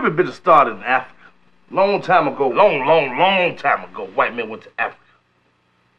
Tripping been started in Africa. Long time ago, long, long, long time ago, white men went to Africa.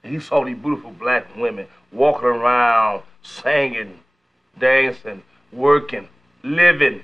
And he saw these beautiful black women walking around, singing, dancing, working, living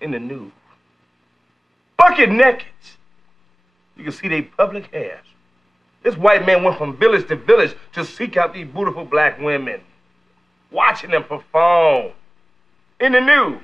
in the nude. Bucket naked. You can see their public hairs. This white man went from village to village to seek out these beautiful black women, watching them perform in the nude.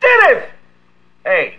Did it! Hey.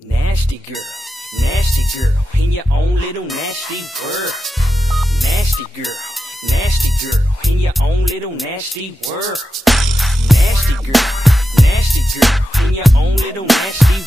Nasty girl, nasty girl, in your own little nasty world. Nasty girl, nasty girl, in your own little nasty world. Nasty girl, nasty girl, in your own little nasty.